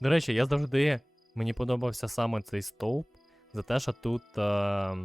До речі, я завжди мені подобався саме цей стовп за те, що тут е,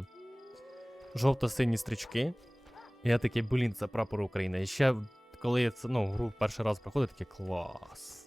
жовто-сині стрічки. Я такий, блін, це прапор України. І ще коли я це, ну, гру перший раз проходив, такий клас.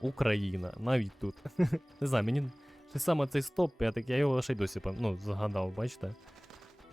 Україна, навіть тут. Не знаю, мені саме цей стоп, я так я його ще й досі ну, згадав, бачите?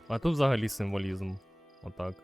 А тут взагалі символізм. Отак.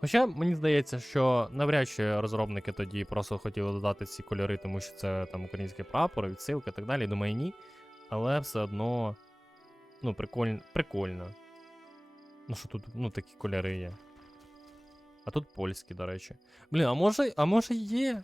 Хоча мені здається, що навряд чи розробники тоді просто хотіли додати ці кольори, тому що це там український прапор, відсилки і так далі. Думаю, ні. Але все одно. Ну, прикольно. прикольно. Ну, що тут, ну, такі кольори є. А тут польські, до речі. Блін, а може, а може є?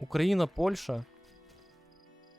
Україна, Польща?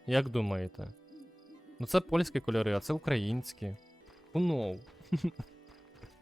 Як думаєте? Ну це польські кольори, а це українські. Who know?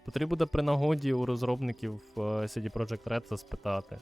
Потрібно буде при нагоді у розробників е, CD Projekt Red це спитати.